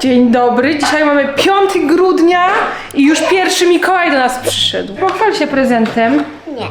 Dzień dobry, dzisiaj mamy 5 grudnia i już pierwszy Mikołaj do nas przyszedł. Pochwal się prezentem. Nie,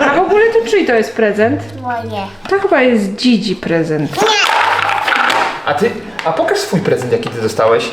A w ogóle to czyj to jest prezent? moje. To chyba jest Dzidzi prezent. A ty, a pokaż swój prezent, jaki ty dostałeś.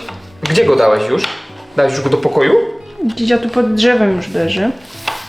Gdzie go dałeś już? Dałeś już go do pokoju? Dzidzia tu pod drzewem już leży.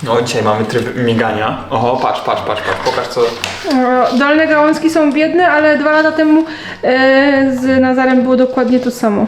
No, dzisiaj mamy tryb migania. Oho, patrz, patrz, patrz, patrz, pokaż co. O, Dolne gałązki są biedne, ale dwa lata temu e, z Nazarem było dokładnie to samo.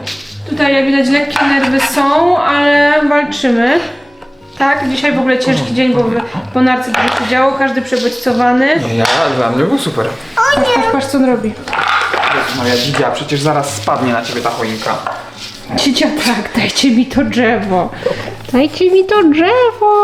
Tutaj jak widać lekkie nerwy są, ale walczymy. Tak, dzisiaj w ogóle ciężki dzień, bo w Bonarce dużo się działo, każdy przebodźcowany. Nie, ja, dla mnie był super. Patrz, patrz co on robi. Jezu Maria, Dzidzia, przecież zaraz spadnie na ciebie ta choinka. Dzidzia, tak, dajcie mi to drzewo. Dajcie mi to drzewo.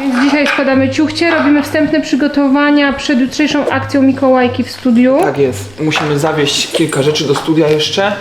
Więc dzisiaj składamy ciuchcie, robimy wstępne przygotowania przed jutrzejszą akcją Mikołajki w studiu. Tak jest. Musimy zawieźć kilka rzeczy do studia jeszcze.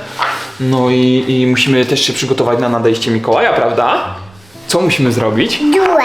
No i, i musimy też się przygotować na nadejście Mikołaja, prawda? Co musimy zrobić? Dziurę.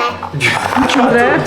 Dziurę.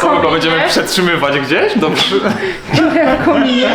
Co my go będziemy przetrzymywać gdzieś? Dobrze. Dziurę w kominie.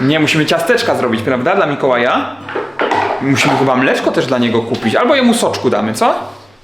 Nie, musimy ciasteczka zrobić, prawda? Dla Mikołaja. Musimy chyba mleczko też dla niego kupić. Albo jemu soczku damy, co?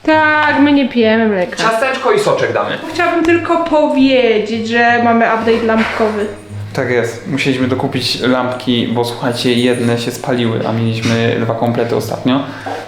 Tak, my nie pijemy mleka. Ciasteczko i soczek damy. Chciałabym tylko powiedzieć, że mamy update lampkowy. Tak jest. Musieliśmy dokupić lampki, bo słuchajcie, jedne się spaliły, a mieliśmy dwa komplety ostatnio.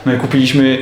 No i kupiliśmy.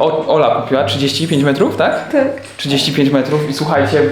O, Ola kupiła 35 metrów, tak? Tak. 35 metrów i słuchajcie,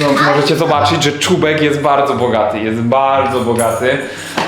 no, możecie zobaczyć, że czubek jest bardzo bogaty, jest bardzo bogaty,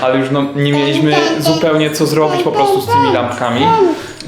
ale już no, nie mieliśmy zupełnie co zrobić po prostu z tymi lampkami.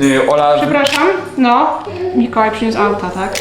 Y, Ola, Przepraszam, no. Mikołaj przyniósł auta, tak?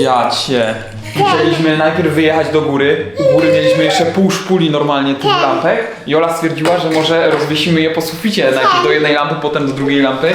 ja cię. Musieliśmy najpierw wyjechać do góry. U góry mieliśmy jeszcze pół szpuli normalnie tych lampek i Ola stwierdziła, że może rozwiesimy je po suficie. Najpierw do jednej lampy, potem do drugiej lampy.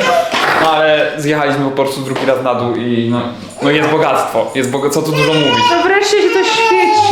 No ale zjechaliśmy po prostu drugi raz na dół i no, no jest bogactwo. Jest boga- co tu dużo mówić. No wreszcie się to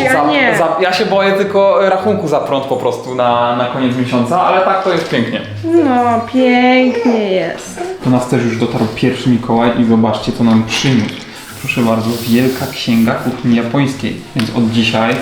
świeci, a Za, nie. za, ja się boję tylko rachunku za prąd po prostu na, na koniec miesiąca, ale tak to jest pięknie. No, pięknie jest. Do nas też już dotarł pierwszy Mikołaj i zobaczcie co nam przyniósł. Proszę bardzo, Wielka Księga Kuchni Japońskiej. Więc od dzisiaj,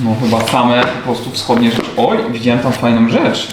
no chyba same po prostu wschodnie rzeczy. Oj, widziałem tam fajną rzecz.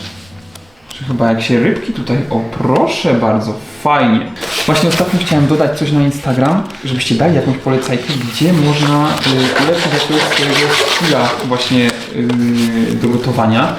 Czy chyba jak się rybki tutaj, o proszę bardzo, fajnie. Właśnie ostatnio chciałem dodać coś na Instagram, żebyście dali jakąś polecajkę, gdzie można y, ulepszyć jakiegoś swojego skilla właśnie y, do gotowania.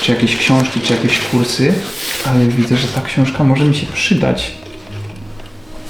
Czy jakieś książki, czy jakieś kursy, ale widzę, że ta książka może mi się przydać.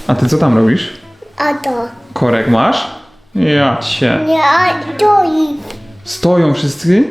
A ty co tam robisz? A to. Korek masz? Ja cię. Nie, a to i Stoją wszyscy?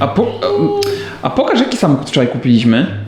A, po, a pokaż jaki samochód wczoraj kupiliśmy.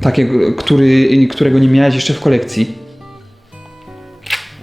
Takiego, który, którego nie miałeś jeszcze w kolekcji.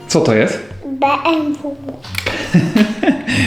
Co to jest? BMW.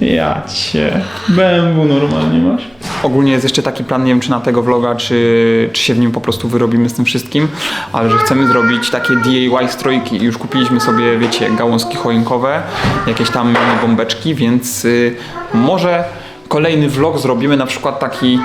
Ja cię. BMW normalnie masz. Ogólnie jest jeszcze taki plan, nie wiem czy na tego vloga, czy, czy się w nim po prostu wyrobimy z tym wszystkim, ale że chcemy zrobić takie DIY strojki. Już kupiliśmy sobie, wiecie, gałązki choinkowe, jakieś tam bombeczki, więc y, może kolejny vlog zrobimy na przykład taki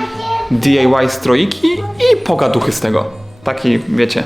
DIY strojki i pogaduchy z tego. Taki, wiecie,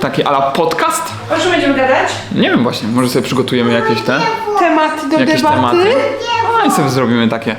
taki ala podcast? O czym będziemy gadać? Nie wiem właśnie, może sobie przygotujemy jakieś te, Tematy do jakieś debaty. tematy. No i sobie zrobimy takie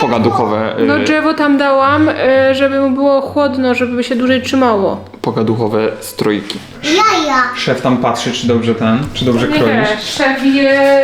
pogaduchowe, y, No drzewo tam dałam, y, żeby mu było chłodno, żeby się dłużej trzymało. pogaduchowe strojki. Jaja. Szef tam patrzy, czy dobrze ten, czy dobrze kroisz. Nie, szef je,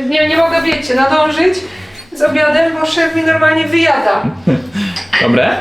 y, nie, nie mogę, wiecie, nadążyć z obiadem, bo szef mi normalnie wyjada. Dobre?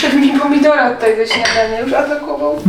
Szef mi pomidora tutaj do śniadania już atakował.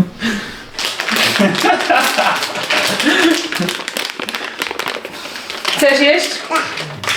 Chcesz jeść?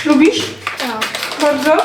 Lubisz? Tak. Bardzo?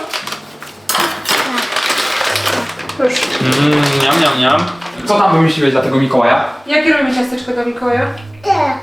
Proszę. Mmm, niam, niam, niam. Co tam wymyśliłeś dla tego Mikołaja? Jakie robimy ciasteczko do Mikołaja? Te.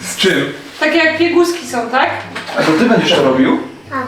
Z czym? Takie jak pieguski są, tak? A to ty będziesz to robił? Tak.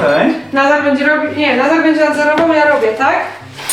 Okej. Nazar będzie robił, nie, Nazar będzie nadzorował, ja robię, tak?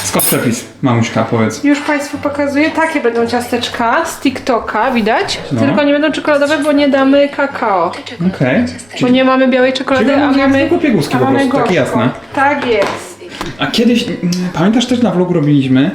Skąd przepis, mamuśka, powiedz. Już Państwu pokazuję, takie będą ciasteczka z TikToka, widać? No. Tylko nie będą czekoladowe, bo nie damy kakao. Okej. Bo nie mamy białej czekolady, Czyli a jak mamy... zwykłe pieguski a po mamy prostu, takie gorzką. jasne. Tak jest. A kiedyś, mm, pamiętasz też na vlogu robiliśmy,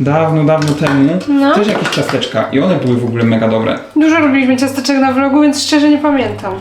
dawno, dawno temu, No. też jakieś ciasteczka i one były w ogóle mega dobre. Dużo robiliśmy ciasteczek na vlogu, więc szczerze nie pamiętam.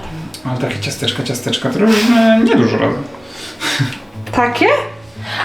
Ale takie ciasteczka, ciasteczka, to robiliśmy niedużo razy. Takie?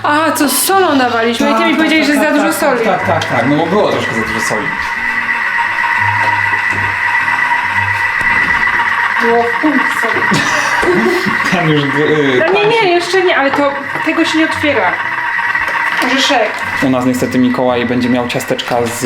A, co z solą dawaliśmy i ty mi powiedziałeś, że za dużo tak, soli. Tak, tak, tak, no bo było troszkę za dużo soli. Było w punkt soli. Ten już... Yy, No nie, nie, jeszcze nie, ale to tego się nie otwiera. Orzeszek. U nas niestety Mikołaj będzie miał ciasteczka z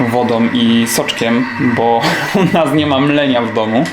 wodą i soczkiem, bo u nas nie ma mlenia w domu.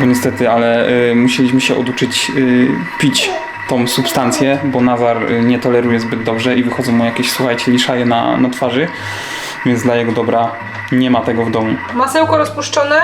Bo niestety, ale y, musieliśmy się oduczyć y, pić tą substancję, bo Nazar y, nie toleruje zbyt dobrze i wychodzą mu jakieś, słuchajcie, liszaje na, na twarzy. Więc dla jego dobra nie ma tego w domu. Masełko rozpuszczone,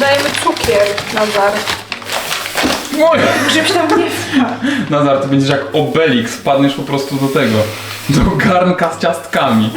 dajemy cukier na zar. Oj! Żeby się tam nie wpadł. Nazar, ty będziesz jak Obelix, wpadniesz po prostu do tego, do garnka z ciastkami.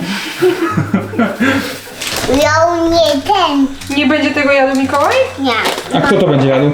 Miał nie ten. Nie będzie tego jadł Mikołaj? Nie. A kto to będzie jadł?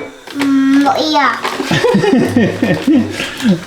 No i ja.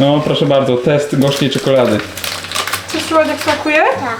No proszę bardzo, test gorzkiej czekolady. Czy spróbować jak smakuje? Tak.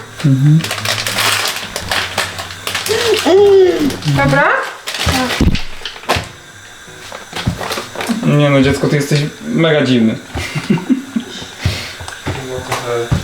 Dobra? Nie no dziecko, ty jesteś mega dziwny.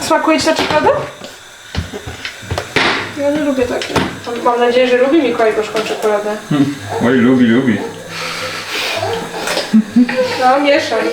Smakuje ci ta czekolada? Ja nie lubię takie. Mam nadzieję, że lubi Mikołaj gorzką czekoladę. Oj, lubi, lubi. No, mieszaj.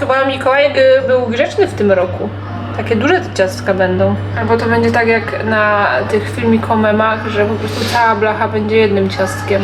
Chyba Mikołaj y, był grzeczny w tym roku. Takie duże te ciastka będą. Albo to będzie tak jak na tych filmikomemach, że po prostu cała blacha będzie jednym ciastkiem.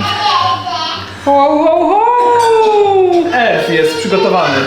Wow, wow, wow! Elf jest przygotowany.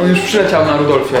On już przyleciał na Rudolfie.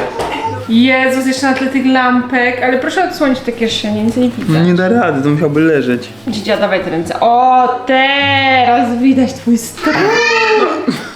Jezus, jeszcze na tle tych lampek, ale proszę odsłonić te kieszenie, nic nie widzę. nie da rady, to musiałby leżeć. Dzidzia, dawaj te ręce. O, teraz widać twój strach.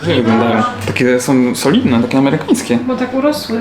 Nie wyglądają. Takie są solidne, takie amerykańskie. Bo tak urosły.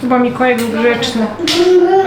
Chyba Mikołaj był grzeczny.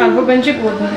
Albo będzie głodny.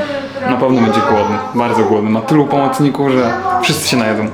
Na pewno będzie głodny, bardzo głodny. Ma tylu pomocników, że wszyscy się najedzą.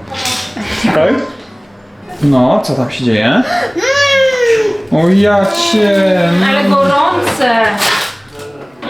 Tak? No, co tam się dzieje? O ja cię! Ale gorące!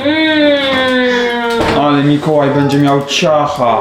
Mmm. Ale Mikołaj będzie miał ciacha.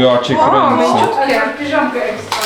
Ja cię O, kręcę. mięciutkie. Piżamkę ekstra.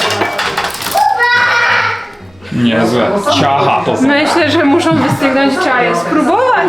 Niezłe. Ciacha to Myślę, że muszą wystygnąć czaje. Spróbować!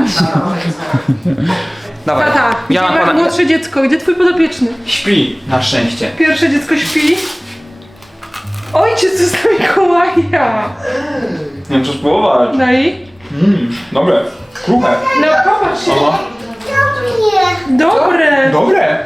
Dawaj. Tata, Ja gdzie ma nakładam. młodsze dziecko? Gdzie twój podopieczny? Śpi, na szczęście. Pierwsze dziecko śpi. Ojciec z Mikołaja! Nie muszę spróbować. No i? Mmm, dobre. Kruche. No popatrz. Mama. Nie. Dobre! Dobre.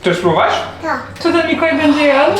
Chcesz spróbować? Tak. Co ten Mikołaj będzie jadł?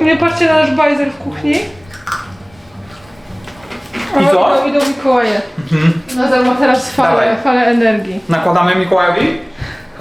Nie patrzcie na nasz bajzer w kuchni. I O, co? Idą, idą Mikołaje. Nazar ma teraz falę, Dawaj. falę energii. Nakładamy Mikołajowi?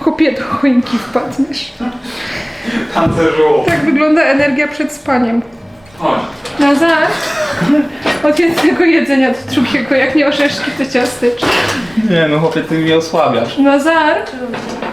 Chłopie, do choinki wpadniesz. Pancerzu. Tak wygląda energia przed spaniem. Chodź. Nazar, od jednego jedzenia do drugiego, jak nie orzeszki, to ciasteczki. Nie no chłopie, ty mnie osłabiasz. Nazar,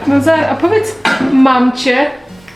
Nazar, a powiedz, mam cię,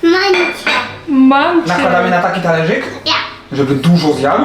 Mańcie. mam cię. Nakładamy na taki talerzyk, Ja. żeby dużo zjadł?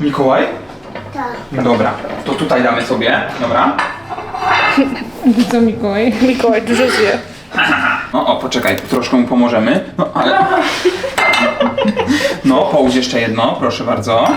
Mikołaj? Tak. Dobra, to tutaj damy sobie, dobra? Co Mikołaj? Mikołaj dużo zje. No o, poczekaj, troszkę mu pomożemy. No ale... No, połóż jeszcze jedno, proszę bardzo.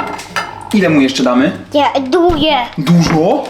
Ile mu jeszcze damy? Ja duję. Dużo?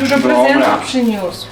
Dużo Dobra. prezentów przyniósł.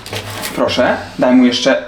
Proszę, daj mu jeszcze...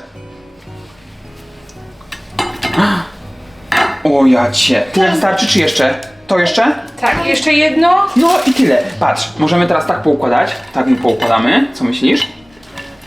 O ja cię. Tyle wystarczy czy jeszcze? To jeszcze? Tak, jeszcze jedno. No i tyle. Patrz, możemy teraz tak poukładać. Tak mu poukładamy. Co myślisz?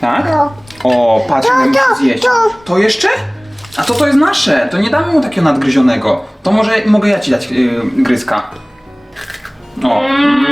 Tak? To. O, patrz, to, musi zjeść. to. To jeszcze? A to to jest nasze. To nie damy mu takiego nadgryzionego. To może mogę ja ci dać yy, gryzka. O, mm,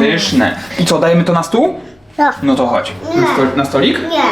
pyszne. I co, dajemy to na stół? Tak. No to chodź. Na, sto, na stolik? Nie.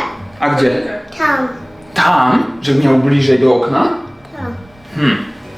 A gdzie? Tam. Tam, żeby miał bliżej do okna? Tam.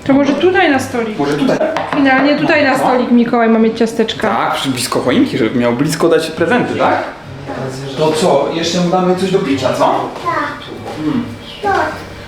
To może tutaj na stolik. Może tutaj? Finalnie tutaj na stolik Mikołaj ma mieć ciasteczka. Tak, przy- blisko choinki, żeby miał blisko dać prezenty, tak? To co, jeszcze mu damy coś do picia, co? Tak. To.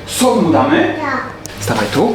Sok mu damy? Tak. Stawaj tu.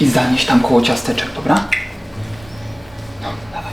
i zanieś tam koło ciasteczek, dobra? No, dawaj.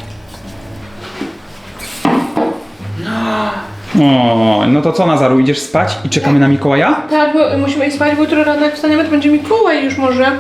O, no to co Nazaru, idziesz spać i czekamy na Mikołaja? Tak, bo musimy iść spać, bo jutro rano jak wstaniemy, to będzie Mikołaj już może.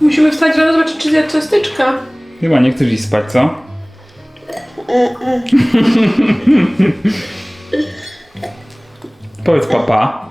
Musimy wstać rano, zobaczyć, czy zjadł ciasteczka. Chyba nie chcesz iść spać, co? Powiedz papa.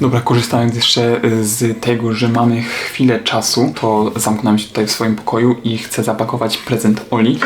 Dobra, korzystając jeszcze y, z tego, że mamy chwilę czasu, to zamknąłem się tutaj w swoim pokoju i chcę zapakować prezent Oli.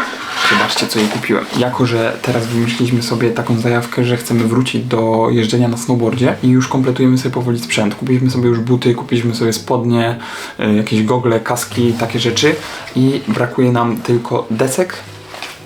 Zobaczcie, co jej kupiłem. Jako, że teraz wymyśliliśmy sobie taką zajawkę, że chcemy wrócić do jeżdżenia na snowboardzie i już kompletujemy sobie powoli sprzęt. Kupiliśmy sobie już buty, kupiliśmy sobie spodnie, y, jakieś gogle, kaski, takie rzeczy i brakuje nam tylko desek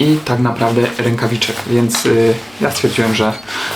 i tak naprawdę rękawiczek, więc y, ja stwierdziłem, że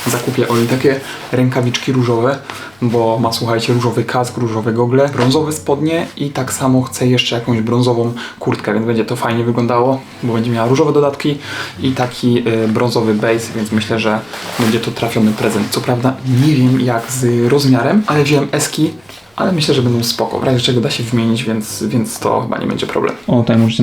zakupię Oli takie rękawiczki różowe, bo ma słuchajcie różowy kask, różowe gogle, brązowe spodnie i tak samo chcę jeszcze jakąś brązową kurtkę, więc będzie to fajnie wyglądało, bo będzie miała różowe dodatki i taki y, brązowy base, więc myślę, że będzie to trafiony prezent. Co prawda nie wiem jak z rozmiarem, ale wziąłem eski, ale myślę, że będą spoko. W razie czego da się wymienić, więc, więc to chyba nie będzie problem. O, tutaj możecie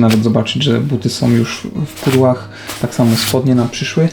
nawet zobaczyć, że buty są już w pudłach. Tak samo spodnie nam przyszły.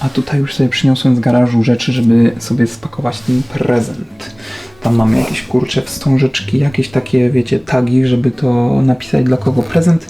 A tutaj już sobie przyniosłem z garażu rzeczy, żeby sobie spakować ten prezent. Tam mamy jakieś kurcze wstążeczki, jakieś takie, wiecie, tagi, żeby to napisać dla kogo prezent.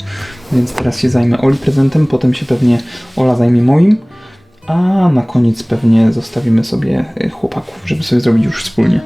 Więc teraz się zajmę Oli prezentem, potem się pewnie Ola zajmie moim. A na koniec pewnie zostawimy sobie y, chłopaków, żeby sobie zrobić już wspólnie.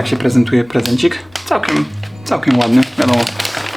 Tak się prezentuje prezencik. Całkiem, całkiem ładny. Wiadomo,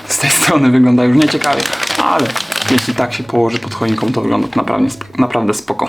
z tej strony wygląda już nieciekawie, ale jeśli tak się położy pod choinką, to wygląda to naprawdę, naprawdę spoko.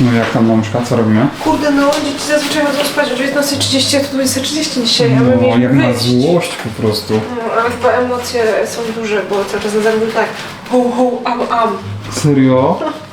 No jak tam mążka, co robimy? Kurde, no dzieci zazwyczaj chodzą spać o 19.30, a tu 20.30 dzisiaj, a my No, mieliśmy jak na wyjść. złość po prostu. No, ale chyba emocje są duże, bo cały czas Nazar był tak ho, ho, am, am. Serio?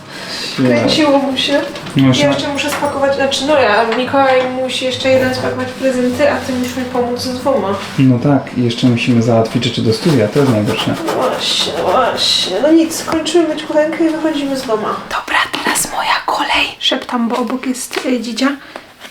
Kręciło mu się. No Ja jeszcze- muszę spakować, znaczy no ja, Mikołaj musi jeszcze jeden spakować prezenty, a ty musisz mi pomóc z dwoma. No tak, i jeszcze musimy załatwić rzeczy do studia, to jest najgorsze. No właśnie, no właśnie. No nic, skończymy myć kuchenkę i wychodzimy z doma. Dobra, teraz moja kolej. Szeptam, bo obok jest y, dzidzia,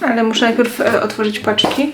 ale muszę najpierw y, otworzyć paczki.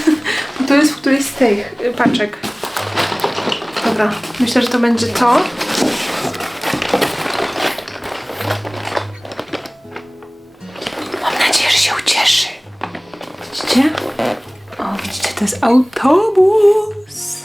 bo to jest w którejś z tych y, paczek. Dobra, myślę, że to będzie to. Autobus.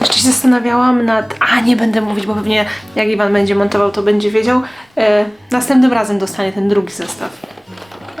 Jeszcze się zastanawiałam nad. A nie będę mówić, bo pewnie jak Iwan będzie montował, to będzie wiedział. E, następnym razem dostanie ten drugi zestaw.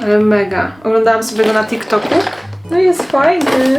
Ale mega. Oglądałam sobie go na TikToku. No jest fajny.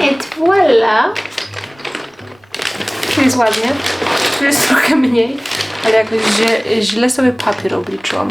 Et voilà. Tu jest ładnie. Tu jest trochę mniej. Ale jakoś źle, źle sobie papier obliczyłam.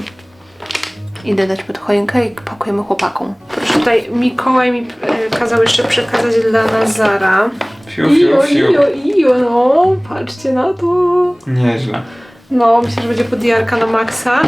Idę dać pod choinkę i pakujemy chłopakom. Tutaj Mikołaj mi e, kazał jeszcze przekazać dla Nazara. Fiu, Ijo, ijo, ijo, no, patrzcie na to. Nieźle. No, myślę, że będzie podjarka na maksa.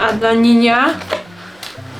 A dla Ninia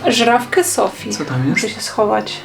żrawkę Sofii. Co tam jest? Muszę się schować.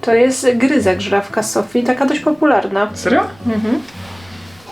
To jest gryzek żrawka Sofii, taka dość popularna. Serio? Mhm.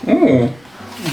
Uuu.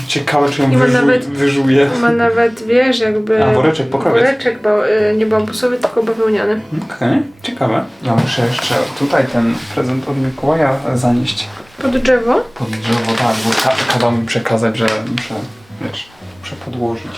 Ciekawe, czy ją I ma wyżu- nawet- wyżuje. Ma nawet, wiesz, jakby... A, woreczek pokrowiec. Woreczek, ba, y, nie bambusowy, tylko bawełniany. Okej, ciekawe. Ja muszę jeszcze tutaj ten prezent od Mikołaja zanieść Pod drzewo. pod drzewo, tak, bo ka- kazał mi przekazać, że muszę, wiesz, muszę podłożyć.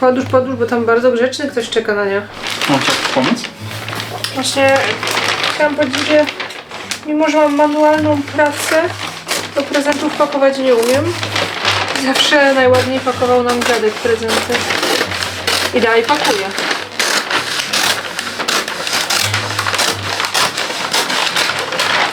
Podróż, podróż, bo tam bardzo grzeczny ktoś czeka na nie. Mam ci pomysł? Właśnie chciałam powiedzieć, że mimo, że mam manualną pracę, to prezentów pakować nie umiem. Zawsze najładniej pakował nam dziadek prezenty. I dalej pakuje.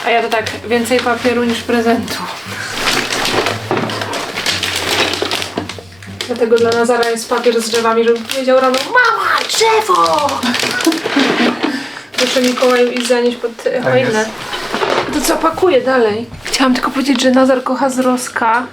A ja to tak, więcej papieru niż prezentu. Dlatego dla Nazara jest papier z drzewami, żeby powiedział rano Mama, drzewo! Muszę Mikołaju iść zanieść pod e, choinę. To co, pakuję dalej. Chciałam tylko powiedzieć, że Nazar kocha z Roska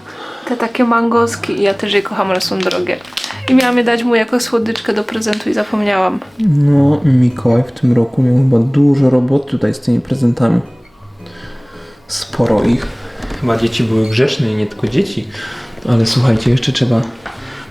te takie mangoski i ja też je kocham, ale są drogie. I miałam je dać mu jako słodyczkę do prezentu i zapomniałam. No, Mikołaj w tym roku miał chyba dużo roboty tutaj z tymi prezentami. Sporo ich. Chyba dzieci były grzeczne i nie tylko dzieci. Ale słuchajcie, jeszcze trzeba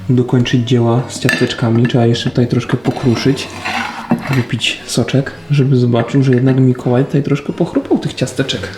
dokończyć dzieła z ciasteczkami. Trzeba jeszcze tutaj troszkę pokruszyć. Wypić soczek, żeby zobaczył, że jednak Mikołaj tutaj troszkę pochrupał tych ciasteczek.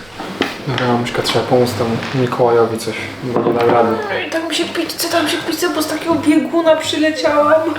Dobra, Myszka, trzeba pomóc temu Mikołajowi coś, bo nie da rady. I tak mi się pizzę, tam się pizzę, bo z takiego bieguna przyleciałam.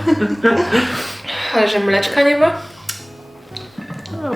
Ale że mleczka nie ma?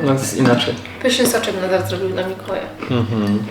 No to jest inaczej. Pyszny soczek nadal zrobił dla Mikołaja.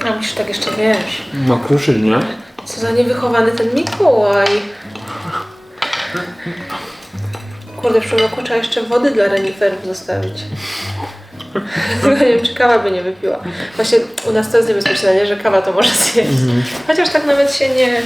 A musisz tak jeszcze, wiesz, No kruszyć, nie? co za niewychowany ten Mikołaj. Kurde, w przyszłym roku trzeba jeszcze wody dla reniferów zostawić. Nie wiem, czy kawa by nie wypiła. Właśnie u nas to jest niebezpieczne, nie? że kawa to może zjeść. Chociaż tak nawet się nie,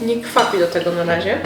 nie kwapi do tego na razie.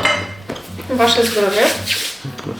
Wasze zdrowie.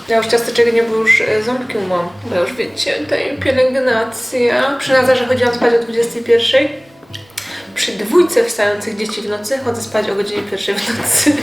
Ja już ciasteczek nie, bo już e, ząbki mam. Bo już wiecie, tutaj pielęgnacja. Przy nazarze chodziłam spać o 21. Przy dwójce wstających dzieci w nocy chodzę spać o godzinie pierwszej w nocy.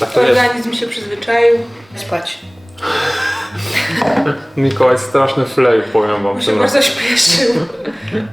Tak jest. organizm się przyzwyczaił. Spać. Mikołaj straszny flej, powiem wam. Bo się bardzo śpieszył.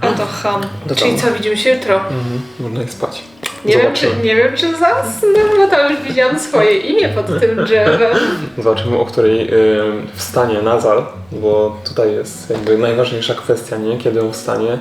A to ham. To Czyli tam. co, widzimy się jutro? Mhm, można ich spać. Nie wiem, czy, nie wiem, czy zasnę, bo tam już widziałam swoje imię pod tym drzewem. Zobaczymy, o której y, wstanie Nazar, bo tutaj jest jakby najważniejsza kwestia, nie? Kiedy on wstanie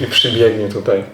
i przybiegnie tutaj.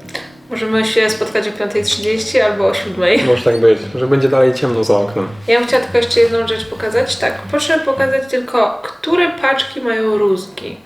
Możemy się spotkać o 5.30 albo o 7.00. Może tak być, że będzie dalej ciemno za oknem. Ja bym chciała tylko jeszcze jedną rzecz pokazać. Tak, proszę pokazać tylko, które paczki mają rózgi.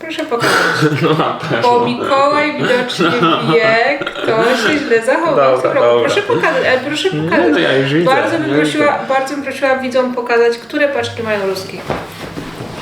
Proszę pokazać. No też. Bo Mikołaj widocznie wie, kto się źle zachował. Dobra, w tym roku. dobra. Proszę pokazać, ale proszę pokazać. no ja już widzę. Bardzo bym, ja już prosiła, bardzo bym prosiła widzom pokazać, które paczki mają rózgi.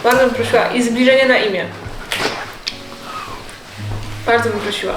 Bardzo bym prosiła. I zbliżenie na imię. Bardzo bym prosiła.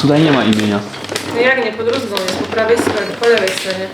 Tutaj nie ma imienia. No jak nie, pod rózgą jest, po prawej stronie, po lewej stronie.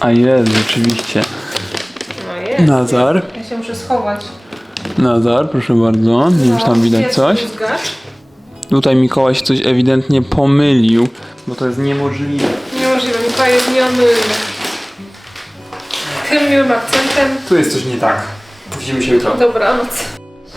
A jest, rzeczywiście. No jest. Nazar. Ja się muszę schować. Nazar, proszę bardzo. Nie wiem, czy tam widać Jest coś. rózgacz. Tutaj Mikołaj się coś ewidentnie pomylił, bo to jest niemożliwe. Niemożliwe, Mikołaj jest nieomylny. Tym miłym akcentem. Tu jest coś nie tak. Widzimy się jutro. Dobranoc.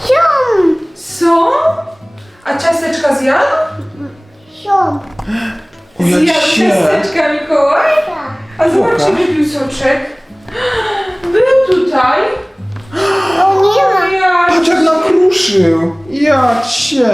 Sium. Co? A ciasteczka zjadł? Sium. Zjadł ciasteczka Mikołaj? A zobaczcie, Pokaż. wypił soczek. Był tutaj. No nie ma. O ja. Patrz jak nakruszył! Ja cię!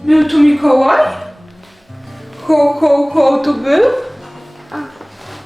Był tu Mikołaj? Ho, ho, ho, tu był?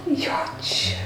Jocie.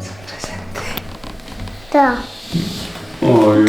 Są prezenty. To. Oj.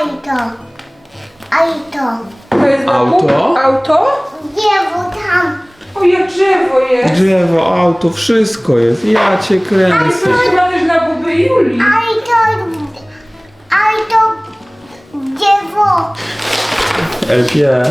Aj to. Aj to. To jest Auto? Auto? Dziewo tam. O, jak drzewo jest. Drzewo, auto, wszystko jest. Ja cię Ale kręcę. proszę ma też dla Buby Julii. Aj to. Aj to. Dziewo. Elfie.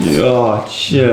Ja cię.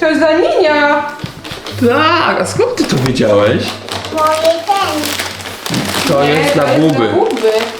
To jest dla Ninia. Tak, a skąd ty to wiedziałeś? Moje ten. To Nie, jest dla to jest Buby. dla Buby.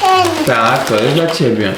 Ten. Tak, to jest dla ciebie.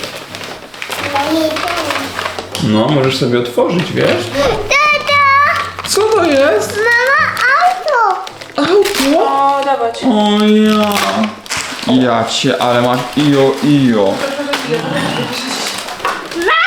Ten. No, możesz sobie otworzyć, wiesz? Tata. Co to jest? Mama, auto. Auto? O, dawać. O ja. Ja cię, ale masz ijo, ijo. Mama!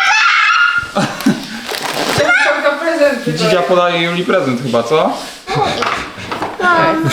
prezenty. Dzidzia podaje Juli prezent chyba, co?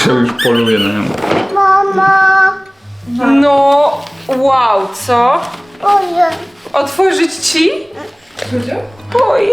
Się już poluje na nią. Mama. No, wow, co? Oje. Otworzyć ci? Ojej.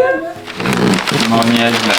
No nieźle.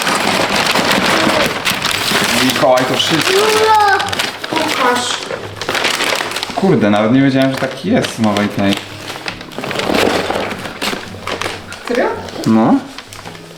Mikołaj to wszystko. No. Pokaż. Kurde, nawet nie wiedziałem, że taki jest w nowej tej. Serio? No?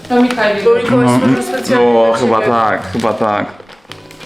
To Mikołaj, bo Mikołaj No, stworzył specjalnie no dla chyba tak, chyba tak.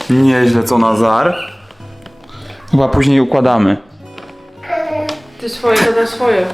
Nieźle co Nazar. Chyba później układamy. Ty swoje, to na swoje.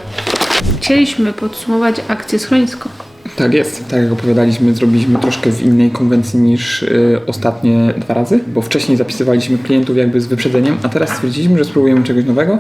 Chcieliśmy podsumować akcję schronisko. Tak jest. Tak jak opowiadaliśmy, zrobiliśmy troszkę w innej konwencji niż y, ostatnie dwa razy, bo wcześniej zapisywaliśmy klientów jakby z wyprzedzeniem, a teraz stwierdziliśmy, że spróbujemy czegoś nowego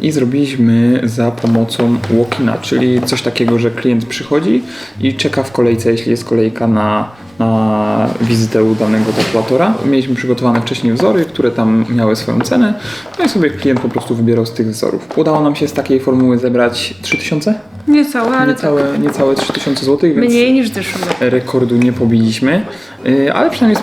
i zrobiliśmy za pomocą walk-ina, czyli coś takiego, że klient przychodzi i czeka w kolejce, jeśli jest kolejka na, na wizytę u danego tatuatora. Mieliśmy przygotowane wcześniej wzory, które tam miały swoją cenę, no i sobie klient po prostu wybierał z tych wzorów. Udało nam się z takiej formuły zebrać 3000? Niecałe, ale Niecałe, niecałe 3000 zł, więc mniej niż zeszły rok. rekordu nie pobiliśmy, yy, ale przynajmniej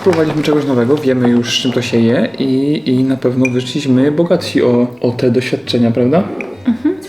spróbowaliśmy czegoś nowego, wiemy już z czym to się je i, i na pewno wyszliśmy bogatsi o, o te doświadczenia, prawda?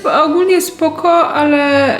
Ogólnie spoko, ale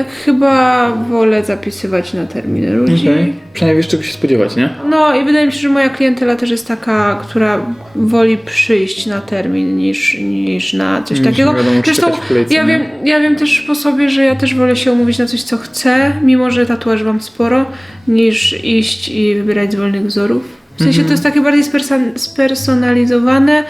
e, chyba wolę zapisywać na terminy ludzi. Okej. Przynajmniej wiesz czego się spodziewać, nie? No i wydaje mi się, że moja klientela też jest taka, która woli przyjść na termin niż, niż na coś Niż takiego. wiadomo, Zresztą czekać w kolejce, ja nie? wiem, ja wiem też po sobie, że ja też wolę się umówić na coś, co chcę, mimo że tatuaż mam sporo, niż iść i wybierać z wolnych wzorów. W sensie Mhm. to jest takie bardziej sperson- spersonalizowane.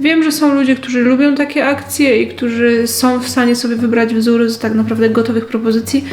Wiem, że są ludzie, którzy lubią takie akcje i którzy są w stanie sobie wybrać wzór z tak naprawdę gotowych propozycji,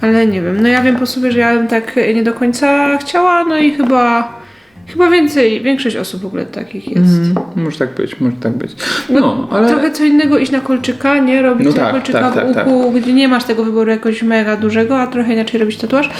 ale nie wiem. No ja wiem po sobie, że ja bym tak nie do końca chciała, no i chyba, chyba więcej, większość osób w ogóle takich jest. Mhm. Może tak być, może tak być. No, ale Trochę co innego iść na kolczyka, nie? Robić No na tak, kolczyka tak, tak, w uchu, gdzie nie masz tego wyboru jakoś mega dużego, a trochę inaczej robić tatuaż.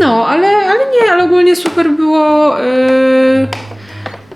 No, ale, ale nie, ale ogólnie super było. Yy...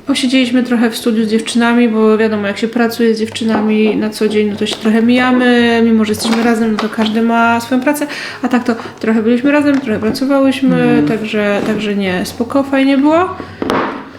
Posiedzieliśmy trochę w studiu z dziewczynami, bo wiadomo, jak się pracuje z dziewczynami na co dzień, no to się trochę mijamy, mimo że jesteśmy razem, no to każdy ma swoją pracę, a tak to trochę byliśmy razem, trochę pracowałyśmy, Mhm. także, także nie, spoko, fajnie było.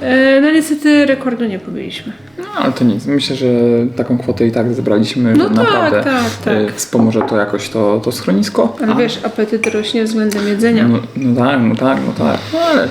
Yy, No niestety rekordu nie pobiliśmy. No, ale to nic. Myślę, że taką kwotę i tak zebraliśmy, No tak, naprawdę tak, tak. y, wspomoże to jakoś to, to schronisko. Ale A- wiesz, apetyt rośnie względem jedzenia. No, no tak, no tak, no tak. No ale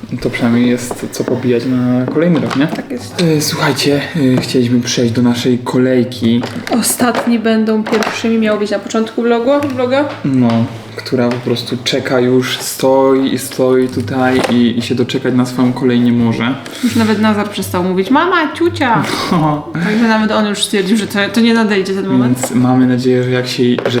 to przynajmniej jest co pobijać na kolejny rok, nie? Tak jest. Y, Słuchajcie, y, chcieliśmy przejść do naszej kolejki, Ostatni będą pierwszymi, miało być na początku vlogu, vloga. no, która po prostu czeka już, stoi i stoi tutaj i, i się doczekać na swoją kolej nie może. Już nawet Nazar przestał mówić, mama, ciucia. Także nawet on już stwierdził, że to, to nie nadejdzie ten moment. Więc mamy nadzieję, że jak się, że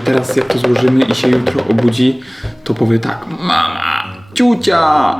teraz jak to złożymy i się jutro obudzi, to powie tak, mama, ciucia,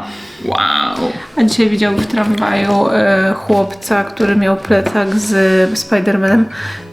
wow. A dzisiaj widział w tramwaju e, chłopca, który miał plecak z Spider-Manem.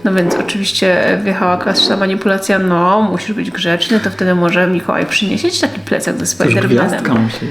No więc oczywiście wjechała klasyczna manipulacja, no musisz być grzeczny, to wtedy może Mikołaj przyniesie ci taki plecak ze To już Spider-Manem. gwiazdka musi.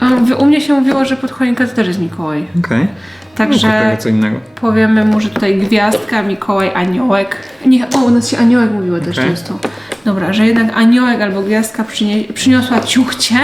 A w- U mnie się mówiło, że pod choinkę to też jest Mikołaj. Okej. Także No, tego co innego. Powiemy mu, że tutaj gwiazdka, Mikołaj, aniołek. Nie, o, u nas się aniołek mówiło też Okej. często. Dobra, że jednak aniołek albo gwiazdka przynie, przyniosła ciuchcie,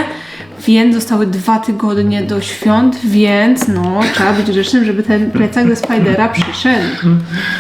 więc zostały dwa tygodnie do świąt, więc no, trzeba być grzecznym, żeby ten plecak ze Spidera przyszedł.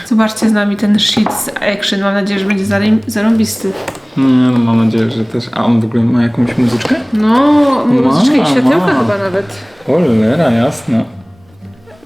Zobaczcie z nami ten shit z action, mam nadzieję, że będzie zarym- zarąbisty. Nie, no mam nadzieję, że też. A on w ogóle ma jakąś muzyczkę? No, muzyczka i światełka chyba nawet. Cholera, jasna.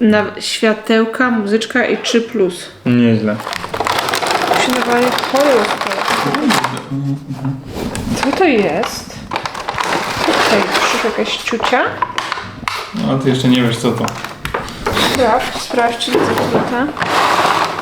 Na światełka, muzyczka i 3+. Plus. Nieźle. się kolor. Co to jest? Co tutaj jest? Jakaś ciucia? No, ty jeszcze nie wiesz co to. Sprawdź, sprawdź, czy jest zakryta.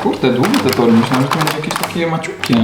Kurde, długie te tory. Myślałem, że to będzie jakieś takie maciupkie.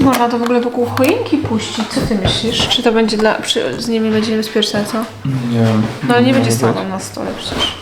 Można to w ogóle wokół choinki puścić. Co ty myślisz? Czy to będzie dla... Przy, z nimi będzie niebezpieczne, co? Nie wiem. No ale nie będzie stało tam na stole przecież.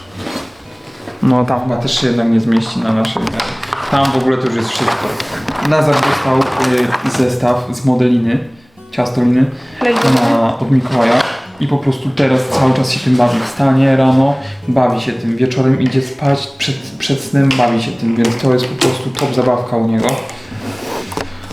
No tam chyba też się jednak nie zmieści na naszej. Tam w ogóle to już jest wszystko. Nazar dostał y, zestaw z modeliny, ciastoliny na, od Mikołaja i po prostu teraz cały czas się tym bawi. Wstanie rano, bawi się tym, wieczorem idzie spać, przed, przed snem bawi się tym, więc to jest po prostu top zabawka u niego.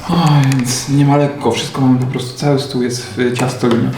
O, więc nie ma lekko, wszystko mamy po prostu, cały stół jest w ciastolinie.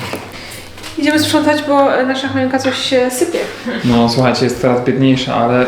Idziemy sprzątać, bo nasza choinka coś się sypie. No słuchajcie, jest coraz biedniejsza, ale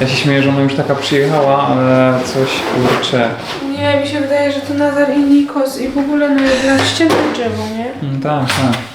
ja się śmieję, że ona już taka przyjechała, ale coś kurczę. Nie, mi się wydaje, że to Nazar i Nikos i w ogóle no ścięte drzewo, nie? No tak, tak.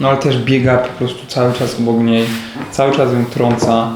No ale też biega po prostu cały czas obok niej, cały czas ją trąca.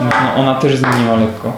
No, ona też z nim nie ma lekko.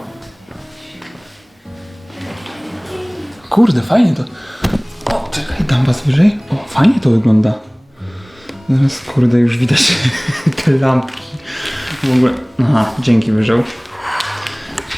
Kurde, fajnie to. O, czekaj, dam was wyżej. O, fajnie to wygląda. Zaraz, kurde, już widać te lampki. W ogóle, aha, dzięki wyżeł.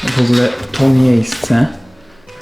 W ogóle to miejsce,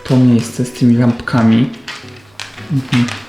to miejsce z tymi lampkami. Mhm.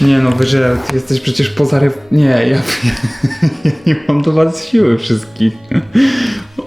Nie no, Wyżel, ty jesteś przecież poza ref... Nie, ja, ja nie mam do was siły wszystkich.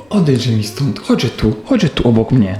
Odejdźże mi stąd, chodź tu, chodź tu obok mnie.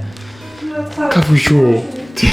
No tak. Kawusiu, ty,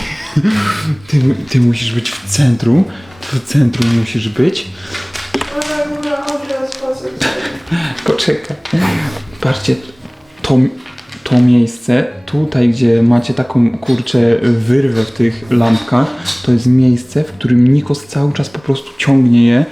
ty, ty musisz być w centrum, w centrum musisz być. Poczekaj. Patrzcie, to, to miejsce, tutaj gdzie macie taką kurczę wyrwę w tych lampkach, to jest miejsce, w którym Nikos cały czas po prostu ciągnie je,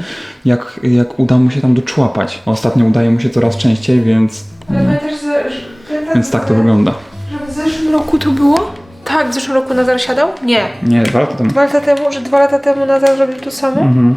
jak, jak uda mu się tam doczłapać. Ostatnio udaje mu się coraz częściej, więc, Ale pamiętasz, że, że, więc tak to wygląda. że w zeszłym roku to było? Tak, w zeszłym roku Nazar siadał? Nie. Nie, dwa lata temu. Dwa lata temu, że dwa lata temu Nazar zrobił to samo? Mhm.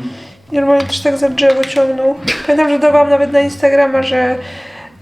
Normalnie też tak za drzewo ciągnął. Pamiętam, że dawałam nawet na Instagrama, że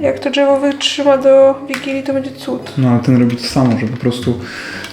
jak to drzewo wytrzyma do Wigilii, to będzie cud. No ale ten robi to samo, że po prostu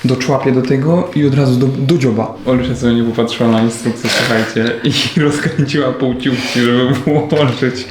doczłapie do tego i od razu do, do dzioba. Olesza sobie nie popatrzyła na instrukcję, słuchajcie, i rozkręciła półciuchci, żeby włączyć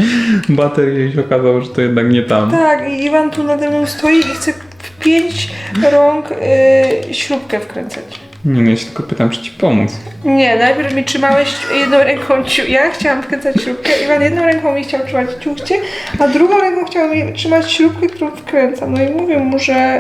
baterię i się okazało, że to jednak nie tam. Tak, i Iwan tu nade mną stoi i chce w pięć rąk y, śrubkę wkręcać. Nie no, ja się tylko pytam, czy ci pomóc. Nie, najpierw mi trzymałeś jedną ręką ciu... Ja chciałam wkręcać śrubkę, Iwan jedną ręką mi chciał trzymać ciuchcie, a drugą ręką chciał mi trzymać śrubkę, którą wkręcam. No i mówię mu, że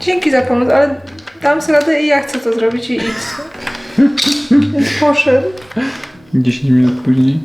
dzięki za pomoc, ale dam sobie radę i ja chcę to zrobić i idź. Więc poszedł. 10 minut później.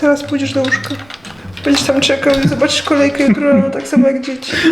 Teraz pójdziesz do łóżka. Będziesz tam czekał i zobaczysz kolejkę jutro rano, tak samo jak dzieci.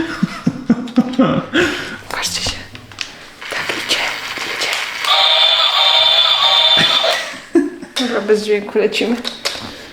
bez dźwięku lecimy.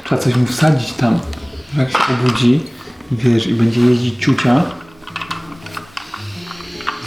Trzeba coś mu wsadzić tam, że jak się obudzi, wiesz, i będzie jeździć ciucia.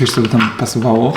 Wiesz, co by tam pasowało?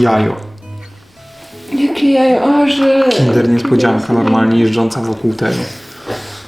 Jajo. Jakie jajo, a że... Kinder niespodzianka, normalnie jeżdżąca wokół tego.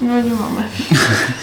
No nie mamy.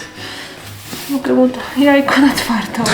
Mogę mu to jajko na twardo.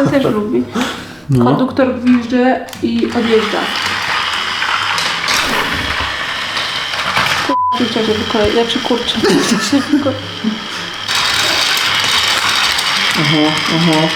On też lubi. No. Konduktor wjeżdża i odjeżdża. Kurczę, żeby kolej... Znaczy kurczę. Żeby Aha, aha.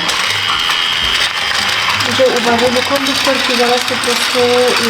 Że uważaj, bo konduktor ci zaraz po prostu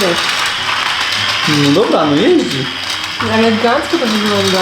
wiesz. No dobra, no jeździ. Elegancko to wygląda.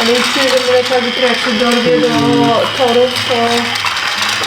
Ale jeśli nie będę leciała jutro, jak się dorwie do torów, to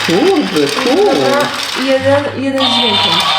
Kurde, wygląda jeden, jeden z dźwiękiem.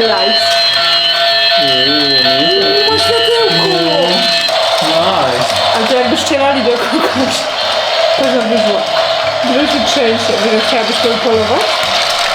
Lights? Ma światełko! Nice. Ale to jakby strzelali do kogoś. To za wyszło. Że się trzęsie. Że chciałabyś to upolować?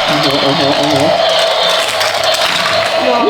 Oho, oho, oho. No.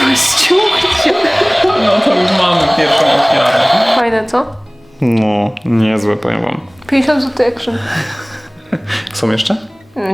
To jest ciuchcie. No to już mamy pierwszą ofiarę. Fajne, co? No, niezłe, powiem wam. 50 zł action. Są jeszcze?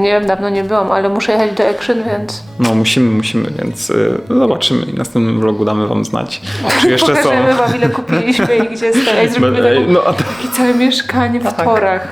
Nie wiem, dawno nie byłam, ale muszę jechać do action, więc No, musimy, musimy, więc y, zobaczymy i w następnym vlogu damy wam znać. Czy jeszcze są? pokażemy wam ile kupiliśmy i gdzie stoi. Zrobimy Ej, taką, No, a to takie całe mieszkanie w Tak. torach.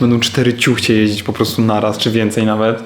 będą cztery ciuchcie jeździć po prostu naraz, czy więcej nawet.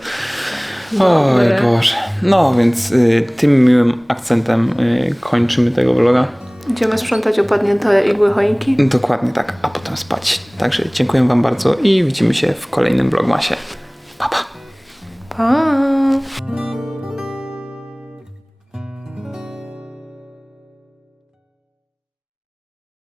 Oj Dobre. Boże. No, więc y, tym miłym akcentem y, kończymy tego vloga. Idziemy sprzątać opadnięte igły choinki. Dokładnie tak, a potem spać. Także dziękuję wam bardzo i widzimy się w kolejnym vlogmasie. 봐봐. 봐.